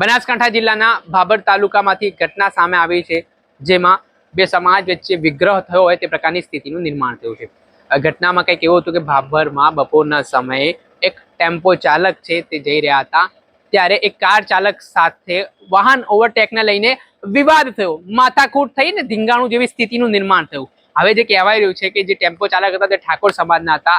બનાસકાંઠા જિલ્લાના ભાભર તાલુકામાંથી ઘટના સામે આવી છે, જેમાં બે સમાજ વચ્ચે વિગ્રહ થયો હોય તે પ્રકારની સ્થિતિનું નિર્માણ થયું છે. ઘટનામાં કંઈક એવું હતું કે ભાભરમાં બપોરના સમયે એક ટેમ્પો ચાલક છે તે જઈ રહ્યા હતા. ત્યારે એક કાર ચાલક સાથે વાહન ઓવરટેકને લઈને વિવાદ થયો. માથાકૂટ થઈ ને ધીંગાણું જેવી સ્થિતિનું નિર્માણ થયું. હવે જે કહેવાય રહ્યું છે કે જે ટેમ્પો ચાલક હતા તે ઠાકોર સમાજના હતા.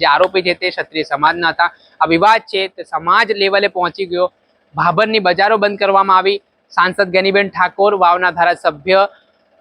જે આરોપી છે તે ક્ષત્રિય સમાજના હતા. આ વિવાદ છે તે સમાજ લેવલે પહોંચી ગયો. ભાભરની બજારો બંધ કરવામાં આવી. સાંસદ ગનીબેન ઠાકોર, વાવના ધારાસભ્ય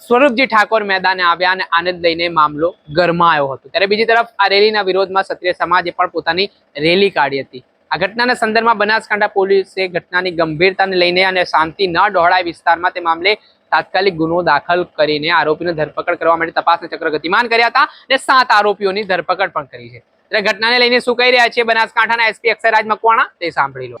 સ્વરૂપજી ઠાકોર મેદાને આવ્યા અને આનંદ લઈને મામલો ગરમાયો હતો. ત્યારે બીજી તરફ આ રેલીના વિરોધમાં ક્ષત્રિય સમાજે પણ પોતાની રેલી કાઢી હતી. આ ઘટનાના સંદર્ભમાં બનાસકાંઠા પોલીસે ઘટનાની ગંભીરતાને લઈને અને શાંતિ ન ડહોળાય વિસ્તારમાં તે મામલે તાત્કાલિક ગુનો દાખલ કરીને આરોપીને ધરપકડ કરવા માટે તપાસના ચક્ર ગતિમાન કર્યા હતા અને સાત આરોપીઓની ધરપકડ પણ કરી છે. ત્યારે ઘટનાને લઈને શું કહી રહ્યા છે બનાસકાંઠાના એસપી અક્ષયરાજ મકવાણા, તે સાંભળી લો.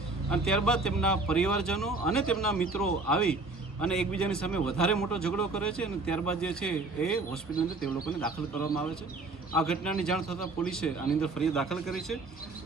અને ત્યારબાદ તેમના પરિવારજનો અને તેમના મિત્રો આવી અને એકબીજાની સામે વધારે મોટો ઝઘડો કરે છે અને ત્યારબાદ જે છે એ હોસ્પિટલની અંદર તે લોકોને દાખલ કરવામાં આવે છે. આ ઘટનાની જાણ થતાં પોલીસે આની અંદર ફરિયાદ દાખલ કરી છે,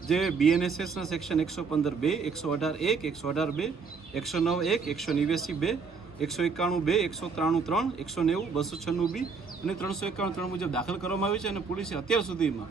જે બીએનએસએસના સેક્શન એકસો પંદર બે, એકસો અઢાર એક, એકસો અઢાર બે, એકસો નવ એક, એકસો નેવ્યાસી બે, એકસો એકાણું બે, એકસો ત્રાણું ત્રણ, એકસો નેવું, બસો છન્નું બી અને ત્રણસો એકાણું ત્રણ મુજબ દાખલ કરવામાં આવી છે અને પોલીસે અત્યાર સુધીમાં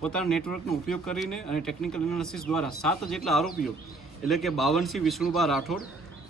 પોતાના નેટવર્કનો ઉપયોગ કરીને અને ટેકનિકલ એનાલિસિસ દ્વારા સાત જેટલા આરોપીઓ એટલે કે બાવનસિંહ વિષ્ણુભા રાઠોડ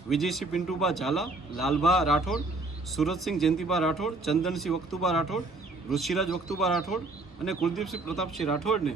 વિજયસિંહ પિન્ટુભા ઝાલા લાલભા રાઠોડ સુરતસિંહ જયંતિભા રાઠોડ ચંદનસિંહ વખતુભા રાઠોડ ઋષિરાજ વખતુભા રાઠોડ અને કુલદીપસિંહ પ્રતાપસિંહ રાઠોડને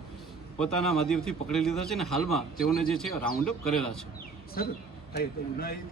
પોતાના માધ્યમથી પકડી લીધા છે અને હાલમાં તેઓને જે છે રાઉન્ડ અપ કરેલા છે. સર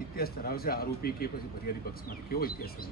ઇતિહાસ ધરાવશે આરોપી કે પછી ફરિયાદી પક્ષમાં? કેવો ઇતિહાસ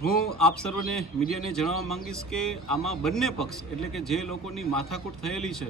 હું આપ સર્વને મીડિયાને જણાવવા માંગીશ કે આમાં બંને પક્ષ એટલે કે જે લોકોની માથાકૂટ થયેલી છે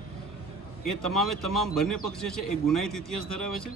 એ તમામે તમામ બંને પક્ષ જે છે એ ગુનાહિત ઇતિહાસ ધરાવે છે.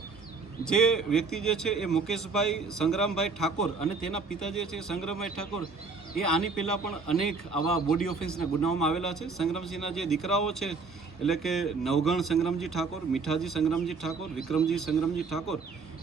જે વ્યક્તિ જે છે એ મુકેશભાઈ સંગ્રામભાઈ ઠાકોર અને તેના પિતા જે છે સંગ્રામભાઈ ઠાકોર, એ આની પહેલાં પણ અનેક આવા બોડી ઓફિસના ગુનાઓમાં આવેલા છે. સંગ્રામસિંહના જે દીકરાઓ છે, એટલે કે નવગણ સંગ્રામજી ઠાકોર, મીઠાજી સંગ્રામજી ઠાકોર, વિક્રમજી સંગ્રામજી ઠાકોર,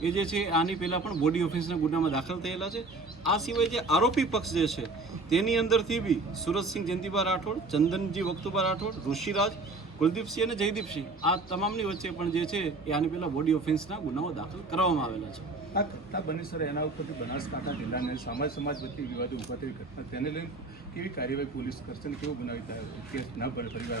એ જે છે આની પહેલાં પણ બોડી ઓફિસના ગુનામાં દાખલ થયેલા છે. આ સિવાય જે આરોપી પક્ષ જે છે, તેની અંદરથી બી સુરતસિંહ જયંતિભા રાઠોડ, ચંદનજી વખતુભા રાઠોડ, ઋષિરાજ કુલદીપસિંહ અને જયદીપસિંહ આ તમામની વચ્ચે પણ જે છે એ આની પહેલાં બોડી ઓફેન્સના ગુનાઓ દાખલ કરવામાં આવેલા છે. આ ઘટના બની સર એના ઉપરથી બનાસકાંઠા જિલ્લાને સમાજ સમાજ વચ્ચે વિવાદો ઊભા થવી ઘટના તેને લઈને કેવી કાર્યવાહી પોલીસ કરશે અને કેવો ગુનાહિત કેસ ન ભરે પરિવાર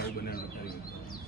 આવું બને કાર્યવાહી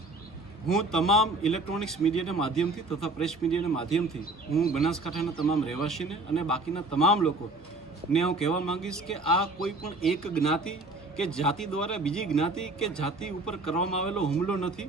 હું તમામ ઇલેક્ટ્રોનિક્સ મીડિયાના માધ્યમથી તથા પ્રેસ મીડિયાના માધ્યમથી હું બનાસકાંઠાના તમામ રહેવાસીને અને બાકીના તમામ લોકોને હું કહેવા માંગીશ કે આ કોઈ પણ એક જ્ઞાતિ કે જાતિ દ્વારા બીજી જ્ઞાતિ કે જાતિ ઉપર કરવામાં આવેલો હુમલો નથી.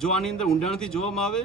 જો આની અંદર ઊંડાણથી જોવામાં આવે,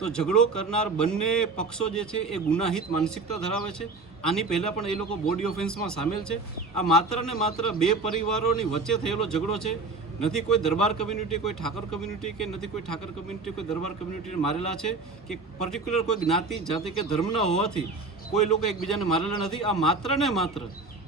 તો ઝઘડો કરનાર બંને પક્ષો જે છે એ ગુનાહિત માનસિકતા ધરાવે છે. આની પહેલાં પણ એ લોકો બોડી ઓફેન્સમાં સામેલ છે. આ માત્ર ને માત્ર બે પરિવારોની વચ્ચે થયેલો ઝઘડો છે. નથી કોઈ દરબાર કમ્યુનિટી, કોઈ ઠાકર કમ્યુનિટી કે નથી કોઈ ઠાકર કમ્યુનિટી, કોઈ દરબાર કમ્યુનિટીને મારેલા છે કે પર્ટિક્યુલર કોઈ જ્ઞાતિ, જાતિ કે ધર્મના હોવાથી કોઈ લોકો એકબીજાને મારેલા નથી. આ માત્ર ને માત્ર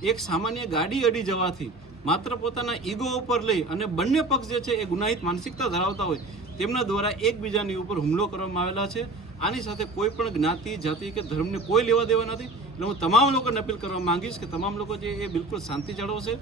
એક સામાન્ય ગાડી અડી જવાથી માત્ર પોતાના ઈગો ઉપર લઈ અને બંને પક્ષ જે છે એ ગુનાહિત માનસિકતા ધરાવતા હોય, તેમના દ્વારા એકબીજાની ઉપર હુમલો કરવામાં આવેલા છે. આની સાથે કોઈ પણ જ્ઞાતિ, જાતિ કે ધર્મને કોઈ લેવા દેવા નથી. એટલે હું તમામ લોકોને અપીલ કરવા માંગીશ કે તમામ લોકો જે એ બિલકુલ શાંતિ જાળવશે.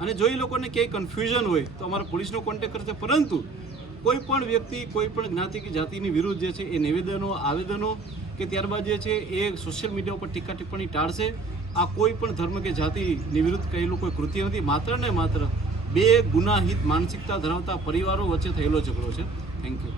અને જો એ લોકોને ક્યાંય કન્ફ્યુઝન હોય, તો અમારા પોલીસનો કોન્ટેક કરશે. પરંતુ કોઈ પણ વ્યક્તિ, કોઈ પણ જ્ઞાતિ કે જાતિની વિરુદ્ધ જે છે એ નિવેદનો, આવેદનો કે ત્યારબાદ જે છે એ સોશિયલ મીડિયા ઉપર ટીકા ટિપ્પણી ટાળશે. આ કોઈ પણ ધર્મ કે જાતિની વિરુદ્ધ કહેલું કોઈ કૃત્ય નથી. માત્ર ને માત્ર બે ગુનાહિત માનસિકતા ધરાવતા પરિવારો વચ્ચે થયેલો ઝઘડો છે. થેન્ક યુ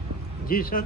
જી સર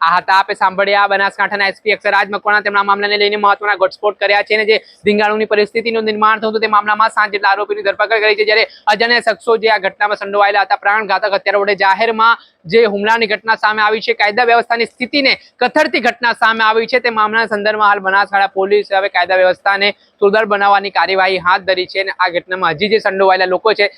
આ હતા, આપે સાંભળ્યા, બનાસકાંઠાના એસપી અક્ષરાજ મકવાણા તેમના મામલાને લઈને મહત્વના ઘટસ્ફોટ કર્યા છે અને જે ધીંગાણુની પરિસ્થિતિનું નિર્માણ થયું તે મામલામાં સાત જેટલા આરોપીની ધરપકડ કરી છે, જ્યારે અજાણ્યા શખ્સો જે આ ઘટનામાં સંડોવાયેલા હતા, પ્રાણઘાતક હત્યારા વડે જાહેરમાં જે હુમલાની ઘટના સામે આવી છે, કાયદા વ્યવસ્થાની સ્થિતિને કથળતી ઘટના સામે આવી છે, તે મામલાના સંદર્ભમાં હાલ બનાસકાંઠા પોલીસ હવે કાયદા વ્યવસ્થાને સુધાર બનાવવાની કાર્યવાહી હાથ ધરી છે અને આ ઘટનામાં હજી જે સંડોવાયેલા લોકો છે,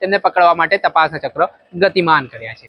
તેમને પકડવા માટે તપાસના ચક્ર ગતિમાન કર્યા છે.